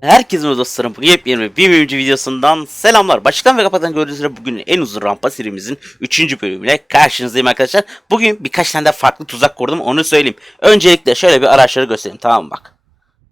Herkese merhaba dostlarım. Yepyeni bir bölümcü videosundan selamlar. Başlıktan ve kapatan gördüğünüz üzere bugün en uzun rampa serimizin 3. bölümüyle karşınızdayım arkadaşlar. Bugün birkaç tane de farklı tuzak kurdum onu söyleyeyim. Öncelikle şöyle bir araçları göstereyim tamam bak.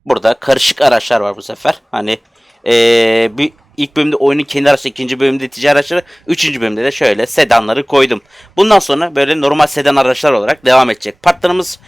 Burada karışık araçlar var bu sefer. Hani ee, bir ilk bölümde oyunun kendi araçları, ikinci bölümde ticari araçları, üçüncü bölümde de şöyle sedanları koydum. Bundan sonra böyle normal sedan araçlar olarak devam edecek partlarımız.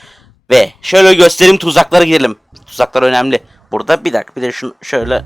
Ve şöyle göstereyim tuzaklara girelim. Tuzaklar önemli. Burada bir dakika bir de şunu şöyle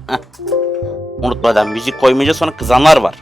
unutmadan müzik koymayınca sonra kızanlar var.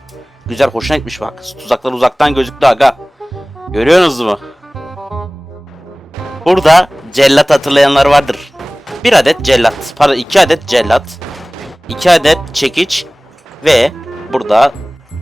Güzel hoşuna gitmiş bak. Tuzaklar uzaktan gözüktü aga. Görüyorsunuz mu? Burada cellat hatırlayanlar vardır. Bir adet cellat. Pardon iki adet cellat. iki adet çekiç. Ve burada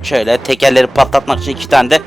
şöyle tekerleri patlatmak için iki tane de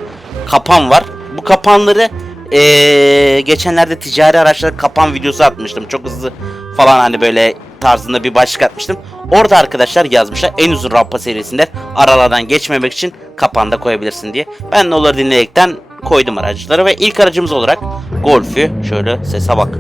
kapan var. Bu kapanları eee, geçenlerde ticari araçlar kapan videosu atmıştım. Çok hızlı falan hani böyle tarzında bir başlık atmıştım. Orada arkadaşlar yazmışlar en uzun rampa serisinde aralardan geçmemek için kapanda koyabilirsin diye. Ben de onları dinleyerekten koydum araçları ve ilk aracımız olarak Golf'ü şöyle sese bak.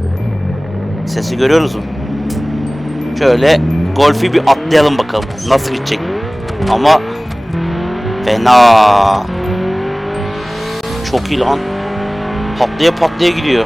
Sesi görüyorsunuz mu? Şöyle Golf'ü bir atlayalım bakalım nasıl gidecek. Ama fena. Çok iyi lan. Patlaya patlaya gidiyor.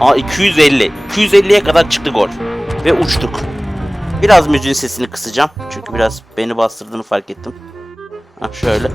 Aa 250. 250'ye kadar çıktı gol. Ve uçtuk. Biraz müziğin sesini kısacağım. Çünkü biraz beni bastırdığını fark ettim. Ha şöyle.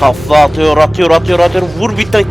Kafla atıyor, atıyor, atıyor, atıyor. Vur bir tane.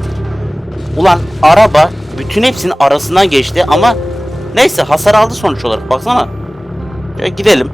Ulan araba bütün hepsinin arasından geçti ama neyse hasar aldı sonuç olarak. Baksana. Şöyle gidelim.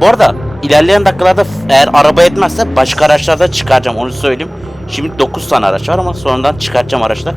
Bu arada ilerleyen dakikalarda eğer araba etmezse başka araçlarda çıkaracağım onu söyleyeyim. Şimdi 9 tane araç var ama sonradan çıkartacağım araçlar.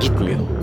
Gitmiyor.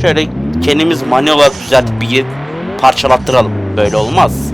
Şöyle kendimiz manuel düzeltip bir parçalattıralım. Böyle olmaz.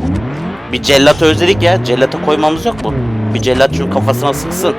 Bir cellat özledik ya. Cellata koymamız yok mu? Bir cellat şunun kafasına sıksın.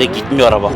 De gitmiyor araba.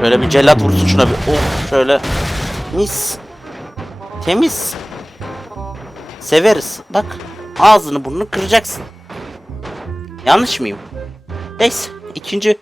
Şöyle bir cellat vursun şuna bir. Oh şöyle. Mis. Temiz. Severiz. Bak ağzını burnunu kıracaksın. Yanlış mıyım? Neyse ikinci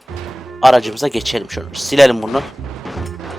aracımıza geçelim şöyle. Silelim bunu.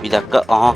Bir dakika aha.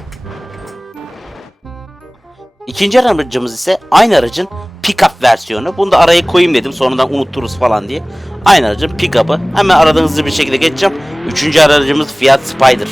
İkinci aracımız ise aynı aracın pick-up versiyonu. Bunu da araya koyayım dedim sonradan unuturuz falan diye. Aynı aracın pick-up'ı. Hemen aradan hızlı bir şekilde geçeceğim. Üçüncü aracımız Fiat Spider.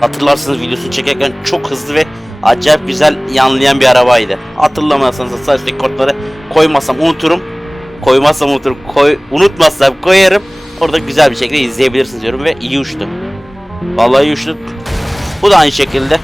Hatırlarsınız videosunu çekerken çok hızlı ve acayip güzel yanlayan bir arabaydı. Hatırlamazsanız sağ üstteki kodları koymazsam unuturum. Koymazsam unuturum. Koy, unutmazsam koyarım. Orada güzel bir şekilde izleyebilirsiniz diyorum ve iyi uçtu. Vallahi iyi uçtu. Bu da aynı şekilde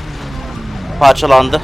parçalandı.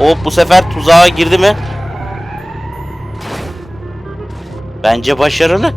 O bu sefer tuzağa girdi mi? Bence başarılı.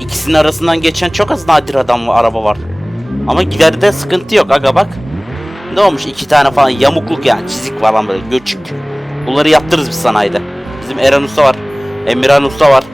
İkisinin arasından geçen çok az nadir adam var, araba var. Ama giderde sıkıntı yok aga bak. Ne olmuş iki tane falan yamukluk yani çizik falan böyle göçük. Bunları yaptırırız biz sanayide. Bizim Eren Usta var. Emirhan Usta var.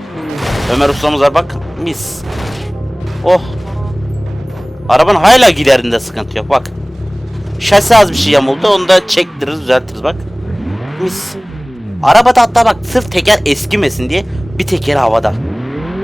Ömer Usta'mız var bak mis. Oh. Arabanın hala giderinde sıkıntı yok bak. Şasi az bir şey yamuldu onu da çektiririz düzeltiriz bak. Mis. Arabada hatta bak sırf teker eskimesin diye bir teker havada.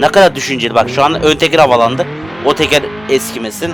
Ne kadar düşünceli bak şu an ön teker havalandı. O teker eskimesin.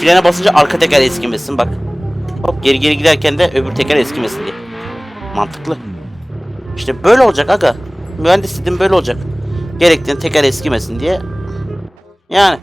Frene basınca arka teker eskimesin bak. Hop geri geri giderken de öbür teker eskimesin diye. Mantıklı. İşte böyle olacak aga. Mühendis dedim böyle olacak. Gerektiğinde teker eskimesin diye. Yani.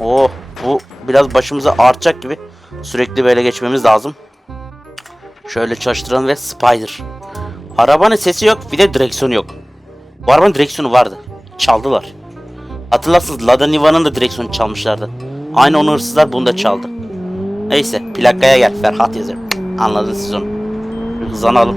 Oh bu biraz başımıza artacak gibi. Sürekli böyle geçmemiz lazım. Şöyle çalıştıralım ve Spider. Arabanın sesi yok bir de direksiyonu yok. Bu arabanın direksiyonu vardı. Çaldılar. Hatırlarsınız Lada Niva'nın da direksiyonu çalmışlardı. Aynı onu hırsızlar bunu da çaldı. Neyse plakaya gel Ferhat yazıyor. Anladınız siz onu. Hızlanalım.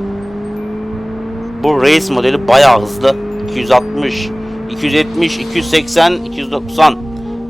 Bu race modeli bayağı hızlı. 260, 270, 280, 290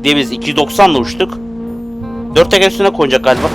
diye biz 290 ile uçtuk. 4 teker üstüne konacak galiba.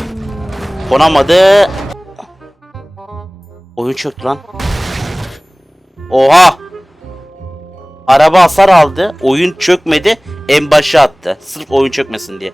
Konamadı. Oyun çöktü lan. Oha! Araba hasar aldı. Oyun çökmedi. En başa attı. Sırf oyun çökmesin diye.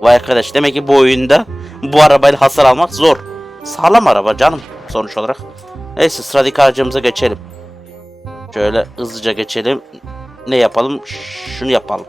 Vay arkadaş demek ki bu oyunda bu arabayla hasar almak zor. Sağlam araba canım sonuç olarak. Neyse sıradaki aracımıza geçelim. Şöyle hızlıca geçelim. Ne yapalım? Şunu yapalım.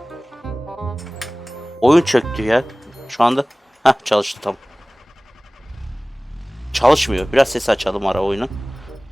Oyun çöktü ya. Şu anda Heh çalıştı tamam. Çalışmıyor. Biraz sesi açalım ara oyunu.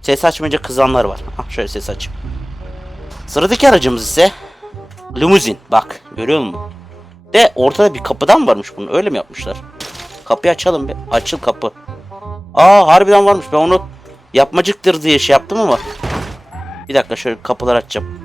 Ses açmayınca kızanlar var. Ah şöyle ses açayım. Sıradaki aracımız ise limuzin. Bak görüyor musun? De ortada bir kapıdan varmış bunun. Öyle mi yapmışlar? Kapıyı açalım bir. Açıl kapı. Aa harbiden varmış. Ben onu yapmacıktır diye şey yaptım ama. Bir dakika şöyle kapılar açacağım.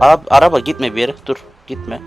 Ara- araba gitme bir yere. Dur gitme.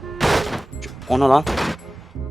Ona lan.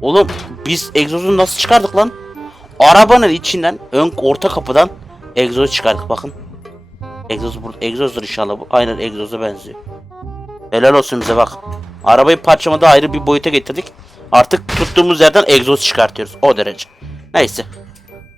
Oğlum biz egzozunu nasıl çıkardık lan? Arabanın içinden ön orta kapıdan egzoz çıkardık bakın. Egzoz burada. Egzozdur inşallah bu. Aynen egzoza benziyor. Helal olsun bize bak. Arabayı parçamada ayrı bir boyuta getirdik. Artık tuttuğumuz yerden egzoz çıkartıyoruz. O derece. Neyse.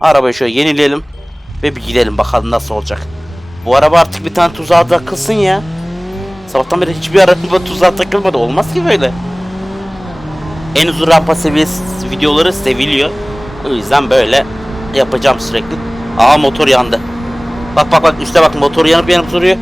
Arabayı şöyle yenileyelim. Ve bir gidelim bakalım nasıl olacak. Bu araba artık bir tane tuzağa takılsın ya. Sabahtan beri hiçbir araba tuzağa takılmadı. Olmaz ki böyle. En uzun rampa seviyesi videoları seviliyor. O yüzden böyle yapacağım sürekli. Aa motor yandı. Bak bak bak üstte bak motor yanıp yanıp duruyor.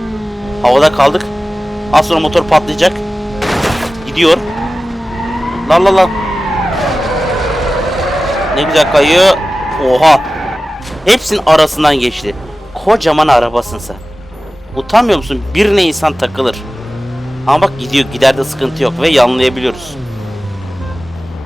Havada kaldık. Az sonra motor patlayacak. Gidiyor. Lan lan lan. Ne güzel kayıyor. Oha. Hepsinin arasından geçti. Kocaman arabasın sen. Utanmıyor musun? Birine insan takılır. Ama bak gidiyor. Giderde sıkıntı yok ve yanlayabiliyoruz.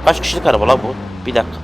Kaç kişilik araba la bu? Bir dakika.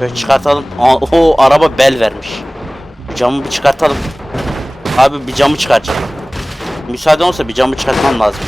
Böyle çıkartalım. Aa, o araba bel vermiş. Camı bir çıkartalım. Abi bir camı çıkaracağım. Müsaade olsa bir camı çıkartmam lazım.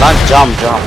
Lan cam cam.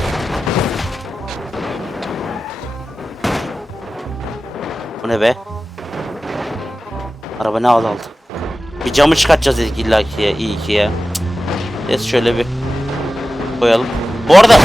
Bu ne be? Araba ne aldı aldı. Bir camı çıkartacağız dedik illa ki ya. iyi ki ya. Neyse şöyle bir koyalım. Bu arada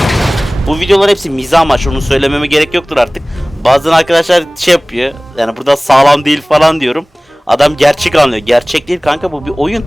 bu videolar hepsi mizah amaçlı. Onu söylememe gerek yoktur artık. Bazen arkadaşlar şey yapıyor. Yani burada sağlam değil falan diyorum. Adam gerçek anlıyor. Gerçek değil kanka bu bir oyun.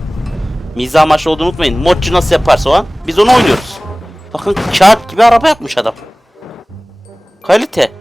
Mizah amaçlı olduğunu unutmayın. Modcu nasıl yaparsa o an biz onu oynuyoruz. Bakın kağıt gibi araba yapmış adam. Kalite.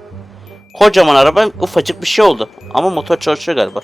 Kocaman araba ufacık bir şey oldu. Ama motor çalışıyor galiba.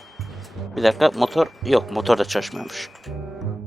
Bir dakika motor yok motor da çalışmıyormuş.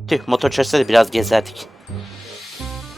Tüh motor çalışsaydı biraz gezerdik.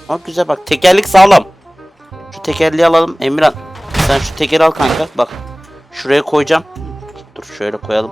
Ama güzel bak tekerlik sağlam. Şu tekerleği alalım Emirhan. Sen şu tekeri al kanka bak. Şuraya koyacağım. Dur şöyle koyalım.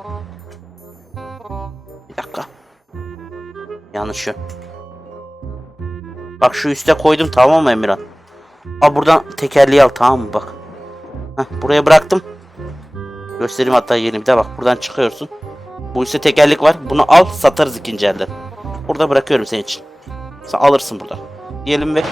Bir dakika. Yanlış yön. Bak şu üste koydum tamam mı Emirhan? Al buradan tekerleği al tamam mı bak. Heh, buraya bıraktım. Göstereyim hatta yeni bir de bak buradan çıkıyorsun. Bu üstte tekerlek var. Bunu al satarız ikinci elden. Burada bırakıyorum senin için. Sen alırsın burada. Diyelim ve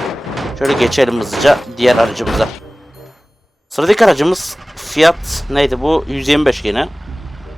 şöyle geçelim hızlıca diğer aracımıza. Sıradaki aracımız Fiat neydi bu 125 gene.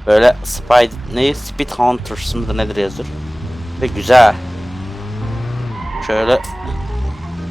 Böyle Speed neyi Speed Hunters mıdır nedir yazıyor. Ve güzel. Şöyle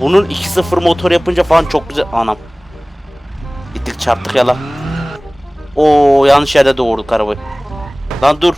bunun 2.0 motor yapınca falan çok güzel anam. Gittik çarptık ya lan. Oo yanlış yerde doğurduk arabayı. Lan dur.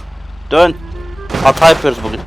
Dön. Hata yapıyoruz bugün.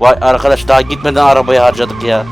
Vay arkadaş daha gitmeden arabayı harcadık ya.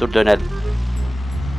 Dur dönelim.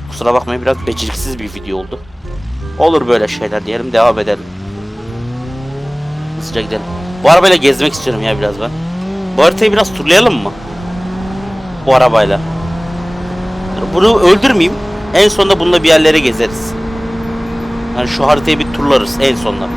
Kusura bakmayın biraz beceriksiz bir video oldu. Olur böyle şeyler diyelim devam edelim. Hızlıca gidelim. Bu arabayla gezmek istiyorum ya biraz ben. Bu haritayı biraz turlayalım mı? Bu arabayla. Bunu öldürmeyeyim. En sonunda bununla bir yerlere gezeriz. Yani şu haritayı bir turlarız en sonunda.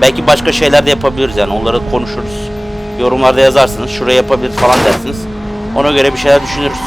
Belki başka şeyler de yapabiliriz yani onları konuşuruz. Yorumlarda yazarsınız. Şuraya yapabiliriz falan dersiniz. Ona göre bir şeyler düşünürüz.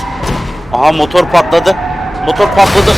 Aha motor patladı. Motor patladı.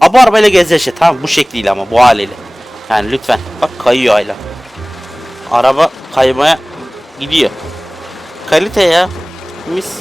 Aa, bu arabayla gezeceğiz işte. Tamam bu şekliyle ama bu haliyle. Yani lütfen. Bak kayıyor hala. Araba kaymaya gidiyor. Kalite ya. Mis.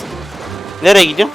Nereye gidiyorum?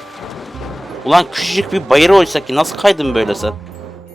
Ulan küçücük bir bayır oysa ki nasıl kaydın böyle sen?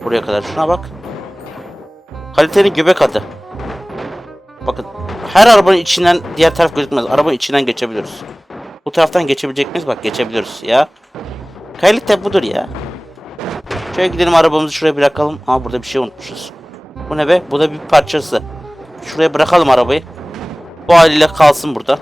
Buraya kadar şuna bak. Kalitenin göbek adı. Bakın her arabanın içinden diğer taraf gözükmez. Arabanın içinden geçebiliyoruz. Bu taraftan geçebilecek miyiz? Bak geçebiliyoruz ya. Kalite budur ya. Şöyle gidelim arabamızı şuraya bırakalım. Aa burada bir şey unutmuşuz. Bu ne be? Bu da bir parçası. Şuraya bırakalım arabayı. Bu haliyle kalsın burada.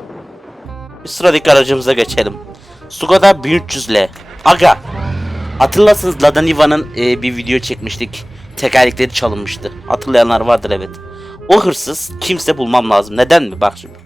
Bir sıradaki aracımıza geçelim. Skoda 1300L. Aga. Hatırlarsınız Lada Niva'nın e, bir video çekmiştik. Tekerlekleri çalınmıştı. Hatırlayanlar vardır evet. O hırsız kimse bulmam lazım. Neden mi? Bak şimdi.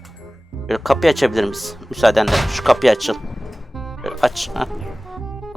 Böyle kapıyı açabilir miyiz? Müsaadenle. Şu kapıyı açın. Böyle aç. Ha.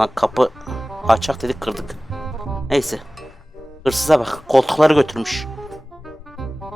Lan kapı açak dedik kırdık. Neyse. Hırsıza bak koltukları götürmüş.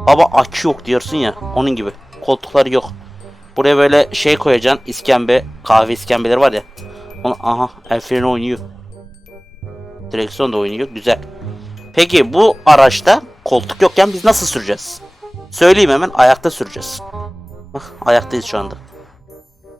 Baba aç yok diyorsun ya onun gibi. Koltukları yok. Buraya böyle şey koyacaksın iskembe kahve iskembeleri var ya. Onu, aha el freni oynuyor. Direksiyon da oynuyor güzel. Peki bu araçta koltuk yokken biz nasıl süreceğiz? Söyleyeyim hemen ayakta süreceğiz. Ayaktayız şu anda.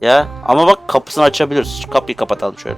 Ya ama bak kapısını açabiliriz. Şu kapıyı kapatalım şöyle.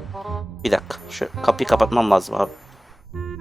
Bir dakika. Şöyle kapıyı kapatmam lazım abi.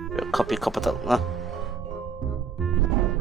Şöyle kapıyı kapatalım. Heh.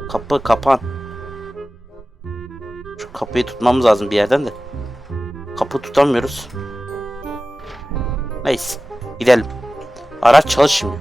Kapı kapan. Şu kapıyı tutmamız lazım bir yerden de. Kapı tutamıyoruz. Neyse. Gidelim. Araç çalışmıyor.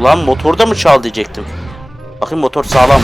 Ulan motorda mı çal diyecektim. Bakayım motor sağlam?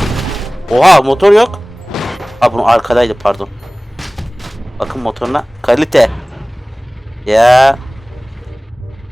Oha motor yok. Ha bunun arkadaydı pardon. Bakın motoruna kalite. Ya.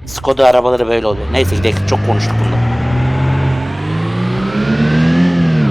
Skoda arabaları böyle oluyor. Neyse gidelim çok konuştuk bunda.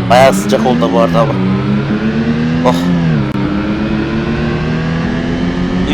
Bayağı sıcak oldu bu arada ama. Oh.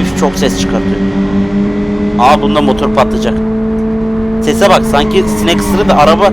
Üf çok ses çıkartıyor. Aa bunda motor patlayacak. Sese bak sanki sinek ısırı da araba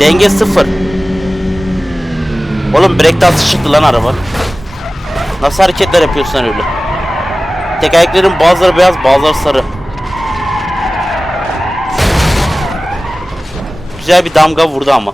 denge sıfır. Oğlum break dansı çıktı lan araba. Nasıl hareketler yapıyorsun öyle? Tekerleklerin bazıları beyaz bazıları sarı. Güzel bir damga vurdu ama.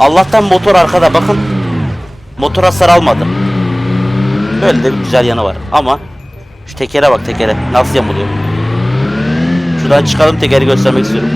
Allah'tan motor arkada bakın. Motor hasar almadı. Böyle de bir güzel yanı var ama şu tekere bak tekere nasıl yamuluyor. Şuradan çıkalım tekeri göstermek istiyorum.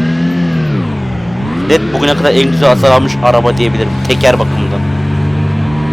Net bugüne kadar en güzel hasar almış araba diyebilirim. Teker bakımından.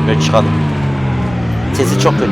Böyle çıkalım. Sesi çok kötü.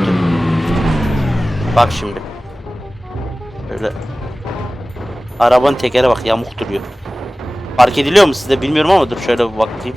Bak şimdi. Böyle. Arabanın tekere bak yamuk duruyor. Fark ediliyor mu size bilmiyorum ama dur şöyle bir bakayım.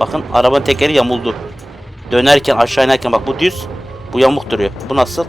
Bakın arabanın tekeri yamuldu. Dönerken aşağı inerken bak bu düz. Bu yamuk duruyor. Bu nasıl?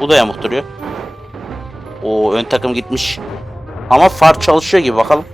Bu da yamuk duruyor. O ön takım gitmiş. Ama far çalışıyor gibi bakalım.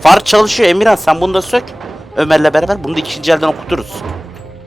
Far çalışıyor Emirhan sen bunu da sök. Ömer'le beraber bunu da ikinci elden okuturuz.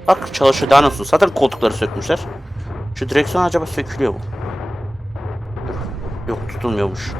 Bak çalışıyor daha nasıl. Zaten koltukları sökmüşler. Şu direksiyon acaba sökülüyor mu? Yok tutulmuyormuş.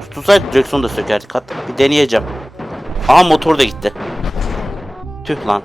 Tutulsaydı direksiyonu da sökerdik. Hatta bir deneyeceğim. Aha motor da gitti. Tüh lan.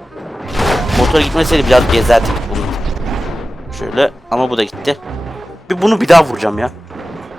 Motor gitmeseydi biraz gezerdik bunu. Şöyle ama bu da gitti. Bir bunu bir daha vuracağım ya.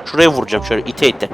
Şuraya vuracağım şöyle ite ite.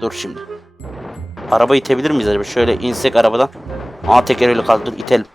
Dur şimdi. Araba itebilir miyiz acaba? Şöyle insek arabadan. Aa teker öyle kaldı. Dur itelim.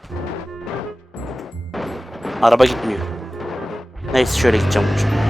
Araba gitmiyor. Neyse şöyle gideceğim. Şöyle.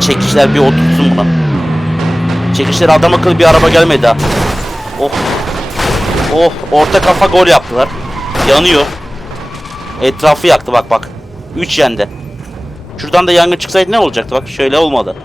Çekişler bir otursun buna. Çekişler adam akıllı bir araba gelmedi daha. Oh. Oh orta kafa gol yaptılar. Yanıyor. Etrafı yaktı bak bak. 3 yendi. Şuradan da yangın çıksaydı ne olacaktı? Bak şöyle olmadı.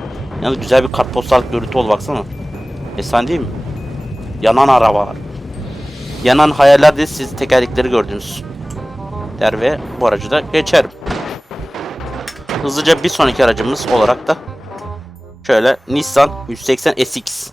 Yalnız güzel bir kartpostal görüntü oldu baksana. Efsane değil mi? Yanan araba. Yanan hayaller de siz tekerlekleri gördünüz. Der ve bu aracı da geçerim. Hızlıca bir sonraki aracımız olarak da şöyle Nissan 180 SX.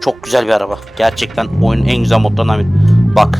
Çok güzel bir araba. Gerçekten oyunun en güzel modlarından biri. Bak.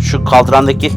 Şu kaldırandaki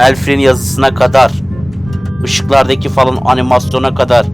el freni yazısına kadar ışıklardaki falan animasyona kadar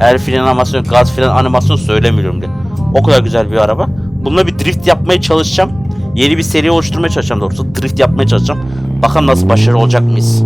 el freni animasyon, gaz freni animasyon söylemiyorum de. O kadar güzel bir araba. Bununla bir drift yapmaya çalışacağım. Yeni bir seri oluşturmaya çalışacağım doğrusu. Drift yapmaya çalışacağım. Bakalım nasıl başarılı olacak mıyız?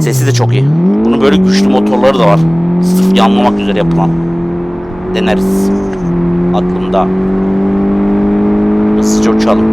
Sesi de çok iyi. Bunun böyle güçlü motorları da var. Sırf yanmamak üzere yapılan. Deneriz. Aklımda. Hızlıca uçalım.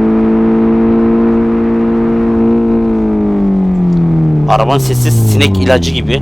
Arabanın sesi sinek ilacı gibi.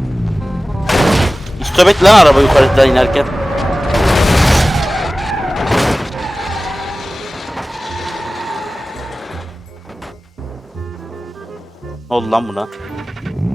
İstop et lan araba yukarıdan inerken. Oldu lan buna?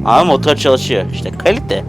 Ama motor çalışıyor. İşte kalite.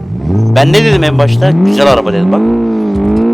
Ben ne dedim en başta? Güzel araba dedim bak.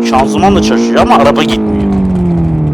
Şanzıman da çalışıyor ama araba gitmiyor.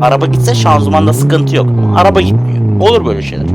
Araba gitse şanzımanda sıkıntı yok. Ama araba gitmiyor. Olur böyle şeyler.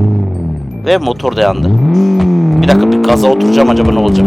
Ve motor da yandı. Bir dakika bir gaza oturacağım acaba ne olacak?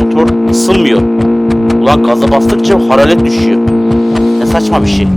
Motor ısınmıyor. Ulan gaza bastıkça hararet düşüyor. Ne saçma bir şey.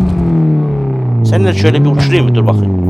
Seni de şöyle bir uçurayım mı? Dur bakayım.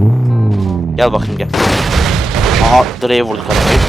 Gel bakayım gel. Aha direğe vurduk arabayı.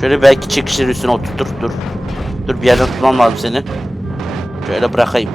Şöyle belki çekişleri üstüne oturtur. Dur. Dur bir yerden tutmam lazım seni. Şöyle bırakayım.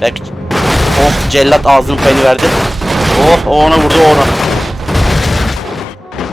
Belki... Oh cellat ağzının payını verdi. Oh ona vurdu ona.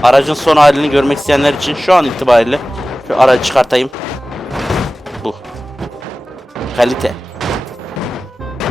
Aracın son halini görmek isteyenler için şu an itibariyle şu aracı çıkartayım. Bu. Kalite.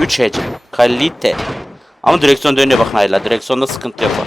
3 hece. Kalite. Ama direksiyon dönüyor bakın hala. Direksiyonda sıkıntı yok bak.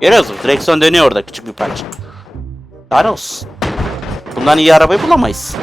Görüyoruz mu? Direksiyon dönüyor orada küçük bir parça. Daha olsun. Bundan iyi arabayı bulamayız.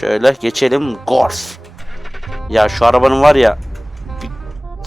Şöyle geçelim. Golf. Ya şu arabanın var ya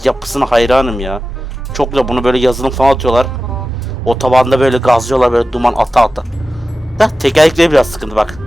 yapısına hayranım ya. Çok da bunu böyle yazılım falan atıyorlar. Otobanda böyle gazlıyorlar böyle duman ata ata. Da tekerlekleri biraz sıkıntı bak.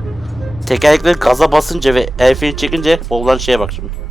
Tekerlekleri gaza basınca ve el çekince olan şeye bak şimdi.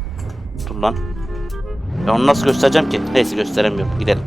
Dur lan. Ben onu nasıl göstereceğim ki? Neyse gösteremiyorum. Gidelim.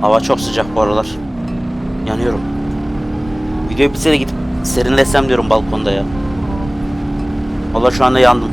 Hava çok sıcak bu aralar. Yanıyorum. Videoyu bir sene gidip serinlesem diyorum balkonda ya. Valla şu anda yandım.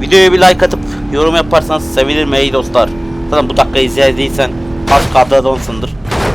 Videoya bir like atıp yorum yaparsanız sevinirim ey dostlar. Zaten bu dakikayı izlediysen az kadrodonsındur.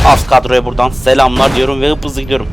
Az kadroya buradan selamlar diyorum ve hızlı gidiyorum.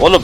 Oğlum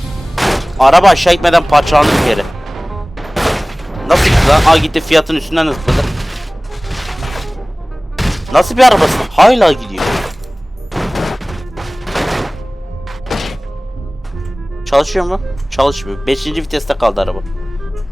araba aşağı gitmeden parçalandı bir kere. Nasıl gitti lan? Aa gitti fiyatın üstünden ısladı. Nasıl bir arabasın? Hala gidiyor. Çalışıyor mu? Çalışmıyor. 5. viteste kaldı araba.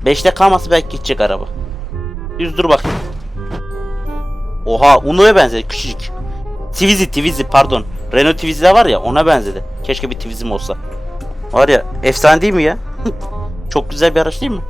5'te kalması belki gidecek araba. Düz dur bakayım. Oha Uno'ya benzedi küçücük. Twizy Twizy pardon. Renault Twizy de var ya ona benzedi. Keşke bir Twizy'm olsa. Var ya efsane değil mi ya? Çok güzel bir araç değil mi?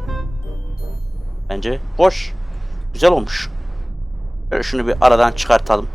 Bence hoş. Güzel olmuş. Böyle şunu bir aradan çıkartalım.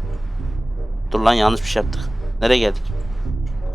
Dur lan yanlış bir şey yaptık. Nereye geldik?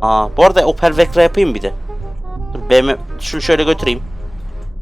Aa, bu arada Opel Vectra yapayım bir de. Dur BMW şunu şöyle götüreyim.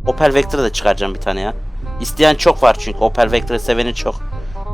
Opel Vectra da çıkaracağım bir tane ya. İsteyen çok var çünkü Opel Vectra seveni çok.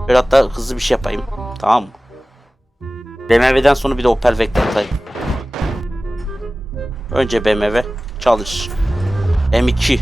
Böyle hatta hızlı bir şey yapayım. Tamam mı? BMW'den sonra bir de Opel Vectra atayım. Önce BMW çalış. M2.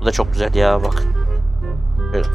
Bu da çok güzel ya bak.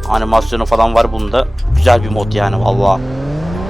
Animasyonu falan var bunda. Güzel bir mod yani vallahi.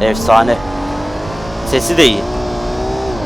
Efsane. Sesi de iyi.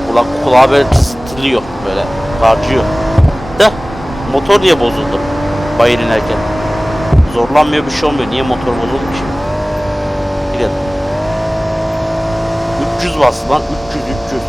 Kulak kulağa böyle tıslıyor böyle. Harcıyor. Da motor niye bozuldu? Bayır inerken. Zorlanmıyor bir şey olmuyor. Niye motor bozuldu ki? Gidelim. 300 bastı lan. 300 300.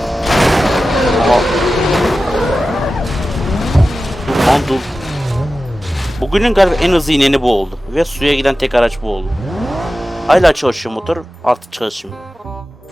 Aha. Dur. Bugünün galiba en hızlı ineni bu oldu. Ve suya giden tek araç bu oldu. Hala çalışıyor motor. Artık çalışmıyor.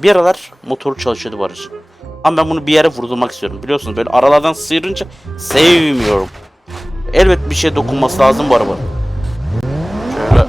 Bir aralar motoru çalışıyordu bu aracın. Ama ben bunu bir yere vurdurmak istiyorum. Biliyorsunuz böyle aralardan sıyırınca sevmiyorum. Elbet bir şey dokunması lazım bu arabanın. Şöyle.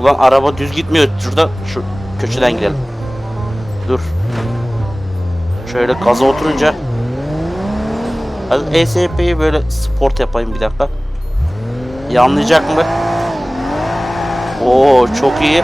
Ulan araba düz gitmiyor. Şurada şu köşeden gidelim. Dur. Şöyle gaza oturunca ESP'yi böyle sport yapayım bir dakika. Yanlayacak mı? Oo çok iyi.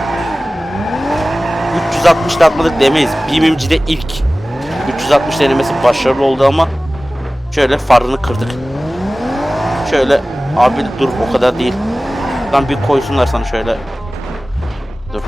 360 atmadık demeyiz. BMW'de ilk 360 denemesi başarılı oldu ama şöyle farını kırdık. Şöyle abi dur o kadar değil. Lan bir koysunlar sana şöyle. Dur.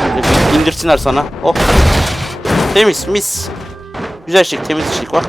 Şöyle bir indirsinler sana. Oh. Temiz mis. Güzel şey temiz işlik bak.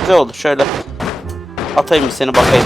Güzel oldu şöyle. Atayım bir seni bakayım.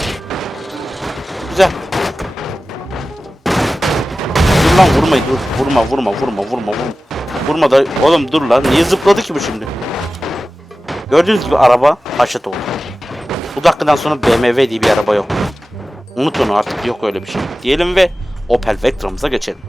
Güzel. Dur lan vurmayı dur. Vurma vurma vurma vurma vurma. Vurma da oğlum dur lan. Niye zıpladı ki bu şimdi? Gördüğünüz gibi araba haşet oldu. Bu dakikadan sonra BMW diye bir araba yok. Unut onu artık yok öyle bir şey. Diyelim ve Opel Vectra'mıza geçelim.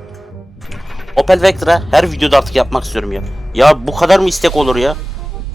Opel Vectra her videoda artık yapmak istiyorum ya. Ya bu kadar mı istek olur ya?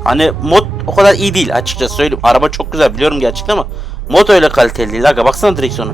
Hani mod o kadar iyi değil açıkçası söyleyeyim. Araba çok güzel biliyorum gerçekten ama mod öyle kaliteli değil. Aga baksana direksiyonu.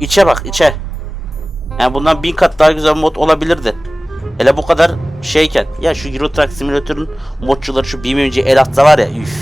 İçe bak içe. Yani bundan bin kat daha güzel mod olabilirdi. Hele bu kadar şeyken. Ya şu Euro Truck Simulator'ın modcuları şu BMW'ci el atsa var ya. Üf.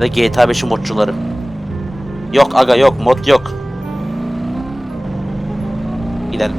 Ve GTA 5'in modcuları. Yok aga yok mod yok. Gidelim.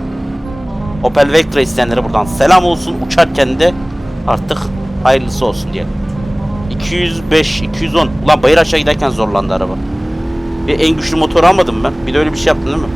Opel Vectra isteyenlere buradan selam olsun. Uçarken de artık hayırlısı olsun diyelim. 205, 210. Ulan bayır aşağı giderken zorlandı araba. Bir en güçlü motoru almadım ben. Bir de öyle bir şey yaptın değil mi?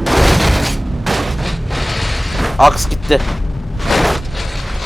Aks gitti.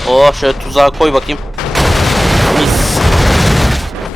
Oo şöyle tuzağa koy bakayım. Mis.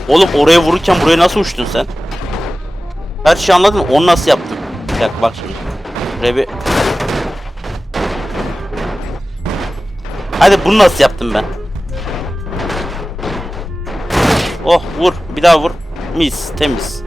Oğlum oraya vururken buraya nasıl uçtun sen? Her şeyi anladın mı? Onu nasıl yaptın? Bir dakika bak şimdi. Buraya bir... Hadi bunu nasıl yaptım ben? Oh vur. Bir daha vur. Mis. Temiz.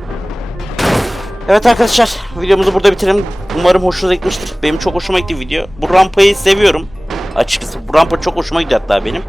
Evet arkadaşlar videomuzu burada bitirelim. Umarım hoşunuza gitmiştir. Benim çok hoşuma gitti video. Bu rampayı seviyorum. Açıkçası bu rampa çok hoşuma gidiyor hatta benim.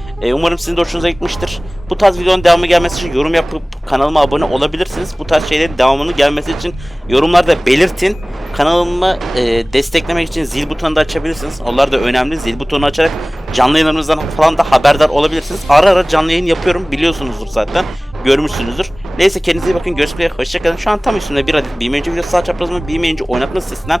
Ee, umarım sizin de hoşunuza gitmiştir. Bu tarz videonun devamı gelmesi için yorum yapıp kanalıma abone olabilirsiniz. Bu tarz şeylerin devamını gelmesi için yorumlarda belirtin. Kanalımı e, desteklemek için zil butonunu da açabilirsiniz. Onlar da önemli. Zil butonunu açarak canlı yayınlarımızdan falan da haberdar olabilirsiniz. Ara ara canlı yayın yapıyorum. Biliyorsunuzdur zaten. Görmüşsünüzdür. Neyse kendinize iyi bakın. Görüşmek üzere. Hoşçakalın. Şu an tam üstünde bir adet BMC videosu sağ çaprazımı BMC oynatma sitesinden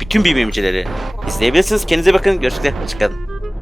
bütün BMC'leri izleyebilirsiniz. Kendinize bakın. Görüşmek üzere. Hoşçakalın.